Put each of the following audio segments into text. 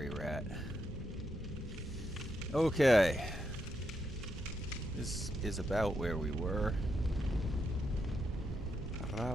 gray rat. Okay. This is about where we were. I'm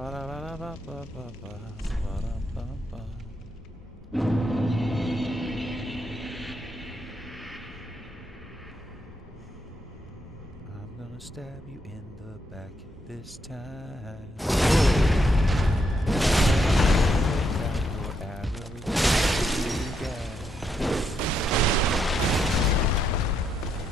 gonna stab you in the back this time.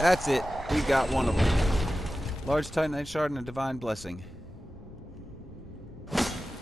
That's it. We got one of them. Large Titanite Shard and a Divine Blessing.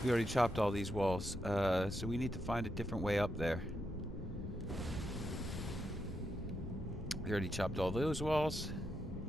We already chopped all these walls, uh, so we need to find a different way up there. We already chopped all those walls.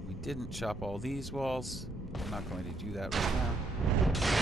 We didn't chop all these walls. I'm not going to do that right now.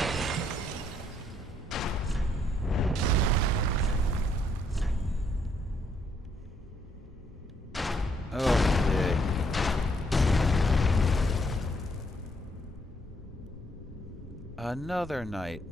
Another night.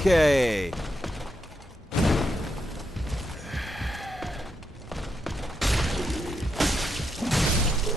Okay.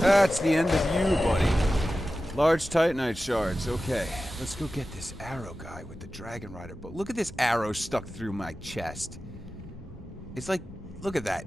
That's the end of you, buddy. Large Titanite shards. Okay, let's go get this arrow guy with the Dragon Rider. But look at this arrow stuck through my chest. It's like, look at that.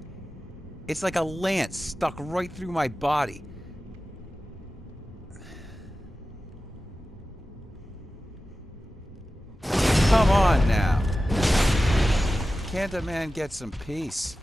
It's like a lance stuck right through my body. Come on now. Can't a man get some peace?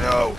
No.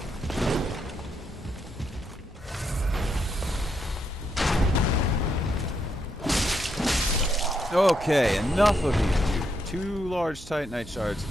Okay, enough of you two. Large Titanite shards.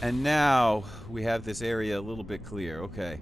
And now we have this area a little bit clear. Okay.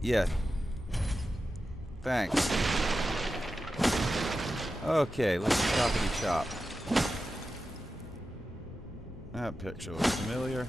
Yeah. Thanks. Okay, let's choppity chop. That picture looks familiar.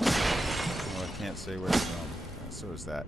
Oh, I can't say where it's from. So is that.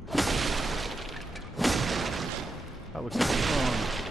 That looks like a phone.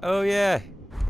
Oh yeah,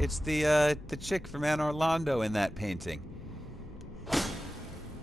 it's the uh, the chick from Anor Londo in that painting.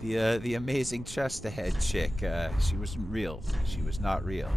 The uh, the amazing chest ahead chick. Uh, she wasn't real. She was not real.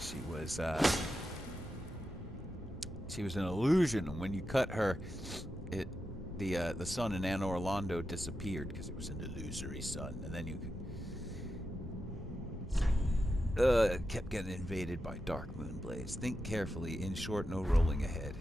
She was uh, she was an illusion. and When you cut her, it the uh, the sun in Anor Londo disappeared because it was an illusory sun, and then you uh, kept getting invaded by dark moon blades. Think carefully. In short, no rolling ahead.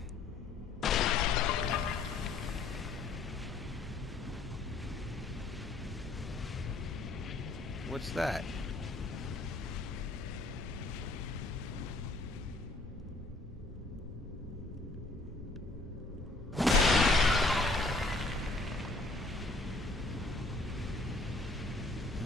What's that?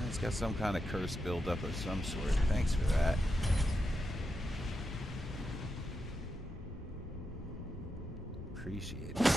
It's got some kind of curse buildup of some sort. Thanks for that. appreciate that.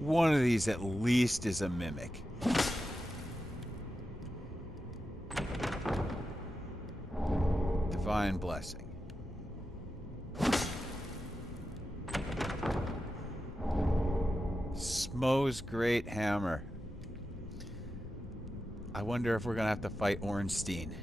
One of these at least is a mimic. Divine blessing. Smough's great hammer. I wonder if we're gonna have to fight Ornstein.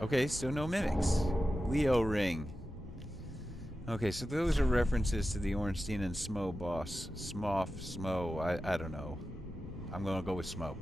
Okay, so no mimics. Leo ring. Okay, so those are references to the Ornstein and Smough boss. Smoff, Smo, I, I don't know. I'm gonna go with Smo.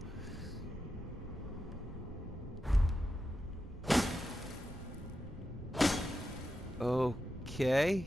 Okay.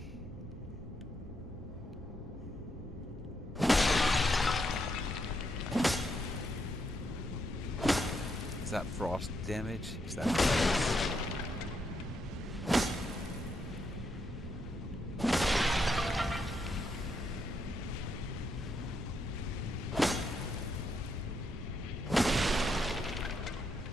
Is that frost damage? Is that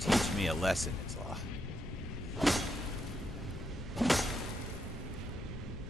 teach me a lesson, it's law.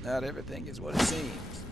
Not everything is what it seems.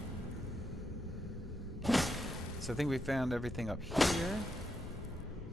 So I think we found everything up here.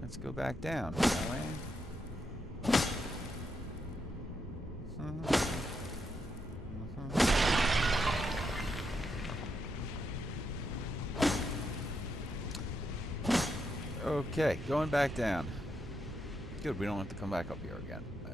Let's go back down, shall we? Mhm. Mhm. Okay, going back down. Good, we don't have to come back up here again. Uh,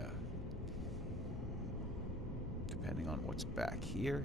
depending on what's back here.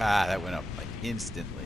Ah, that went up like instantly.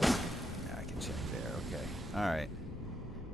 I can check there. Okay. All right.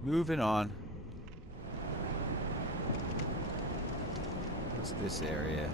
Moving on. What's this area?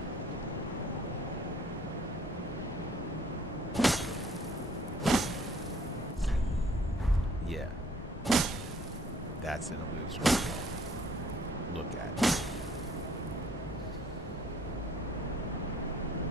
Yeah. That's an illusory. Look at it.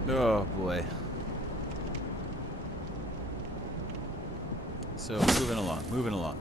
Oh boy. So moving along, moving along.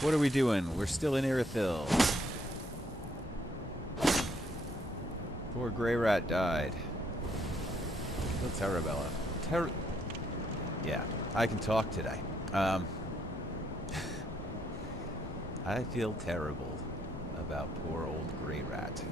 What are we doing? We're still in Irithyll. Poor Grey Rat died. Kill Terabella. Ter yeah, I can talk today. Um, I feel terrible about poor old Grey Rat.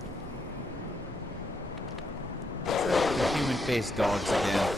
The human-faced dogs again.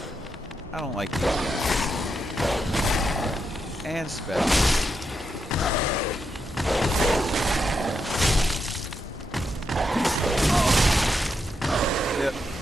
I don't like these guys. And special.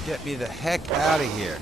Get me the heck out of here.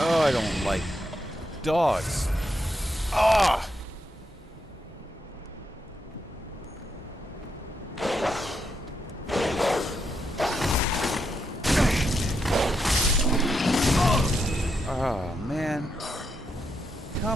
Oh, I don't like dogs. Ah! Oh,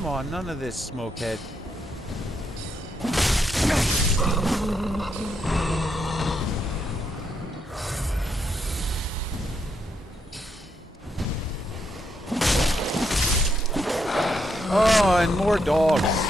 Come on, none of this, Smokehead. Oh, and more dogs.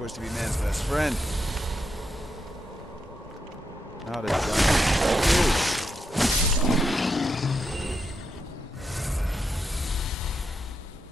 Supposed to be man's best friend. Not a giant.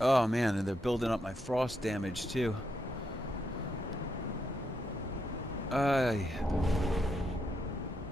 Oh man, and they're building up my frost damage too. I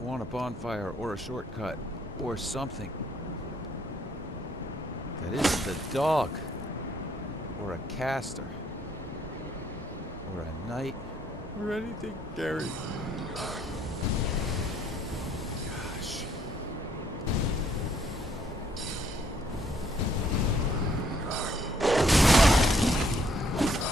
want a bonfire or a shortcut or something. That isn't a dog or a caster or a knight or anything, Gary. Gosh.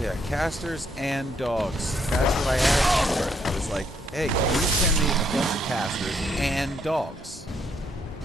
Yeah, casters and dogs. That's what I asked for. I was like, hey, can you send me a bunch of casters and dogs?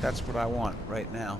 That's what I want right now.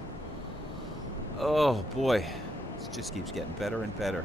Oh boy, this just keeps getting better and better.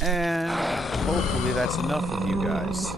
And hopefully that's enough of you guys.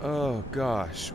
Oh gosh.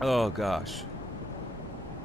Oh gosh.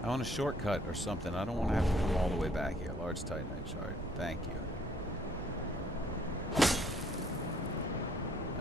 I want a shortcut or something. I don't want to have to come all the way back here. Large Titanite shard. Thank you.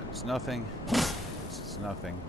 There's nothing. This is nothing.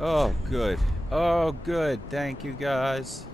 Oh, good. Oh, good. Thank you, guys.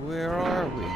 Where are we?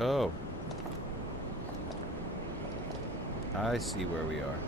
Oh. I see where we are.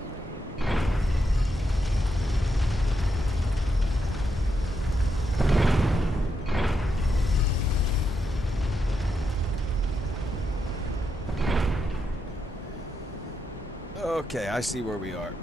Okay, I see where we are.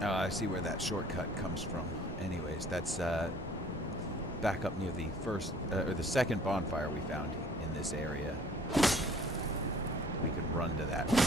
Uh, I see where that shortcut comes from. Anyways, that's uh, back up near the first uh, or the second bonfire we found in this area. We can run to that from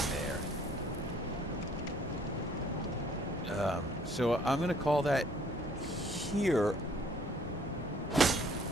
there. Um, so I'm gonna call that here,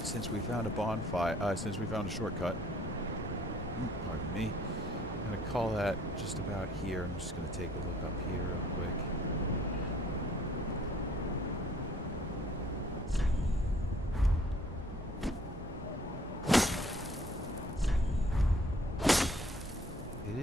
since we found a bonfire. Uh, since we found a shortcut. Mm, Pardon me. I'm gonna call that just about here. I'm just gonna take a look up here real quick.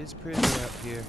Is pretty up here,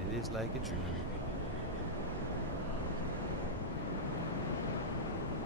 and it is like a dream.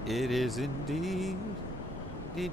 It is indeed. Good.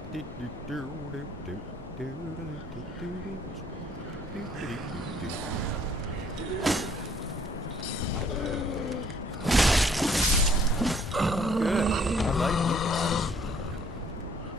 I like guys.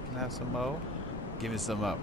Can I have some mo? Give me some up.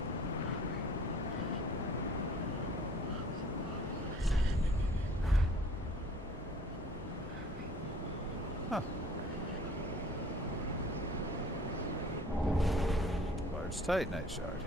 Large titanite shard.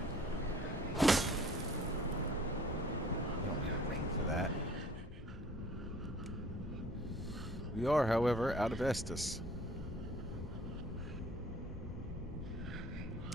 You don't need a ring for that. We are, however, out of Estus.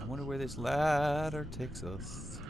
I wonder where this ladder takes us.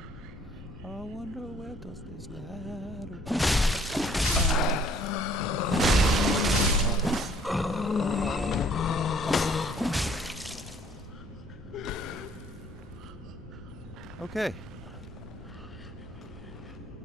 I wonder where does this ladder take Okay.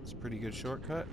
It's a pretty good shortcut.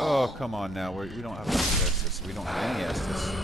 Oh, come on now. We're, we don't have any Estus. We don't have any Estus.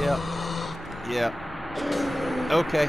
Yep. Yep. Okay.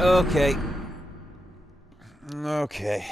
Okay. Okay.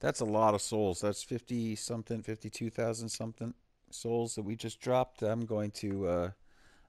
That's a lot of souls. That's 50 something, 52,000 something souls that we just dropped. I'm going to, uh,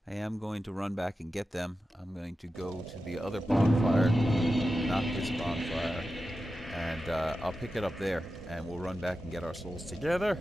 I am going to run back and get them. I'm going to go to the other bonfire, not this bonfire, and uh, I'll pick it up there, and we'll run back and get our souls together.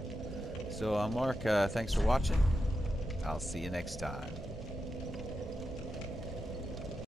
So, uh, Mark, uh, thanks for watching. I'll see you next time.